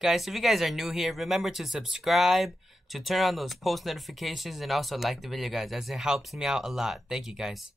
guys. If you guys are new here, remember to subscribe, to turn on those post notifications, and also like the video, guys, as it helps me out a lot. Thank you, guys.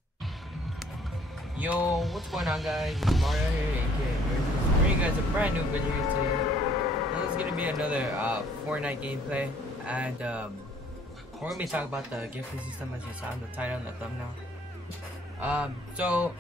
Yo, what's going on, guys? It's Mario here, aka bringing you guys a brand new video today. This is gonna be another uh, Fortnite gameplay, and um, we're gonna be talking about the gifting system as you saw in the title and the thumbnail. Um, so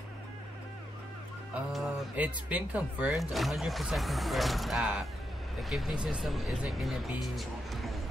uh, it's been confirmed, 100% confirmed that the gifting system isn't gonna be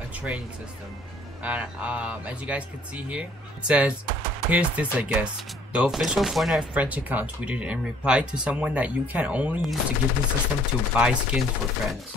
a training system. And um, as you guys can see here, it says, here's this I guess. The official Fortnite French account tweeted in reply to someone that you can only use the gifting system to buy skins for friends.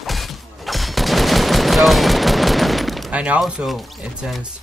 So, and also it says,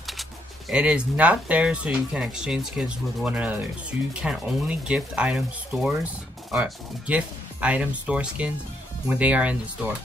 it is not there so you can exchange skins with one another. So you can only gift item stores or gift item store skins when they are in the store.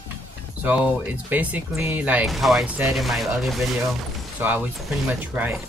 So it's basically like how I said in my other video. So I was pretty much right.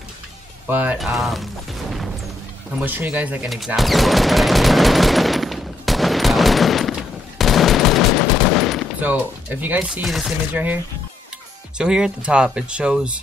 But um, I'm gonna show you guys like an example. So if you guys see this image right here, so here at the top it shows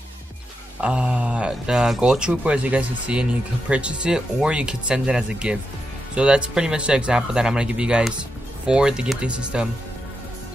uh, the gold trooper as you guys can see and you can purchase it or you can send it as a gift. So that's pretty much the example that I'm gonna give you guys for the gifting system.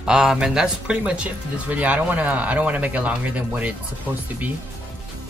Um, and that's pretty much it for this video. I don't wanna I don't wanna make it longer than what it's supposed to be,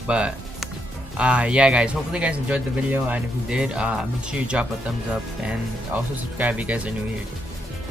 but uh, yeah, guys. Hopefully, you guys enjoyed the video, and if you did, uh, make sure you drop a thumbs up and also subscribe if you guys are new here.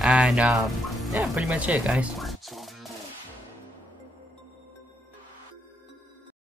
And um, yeah, pretty much it, guys.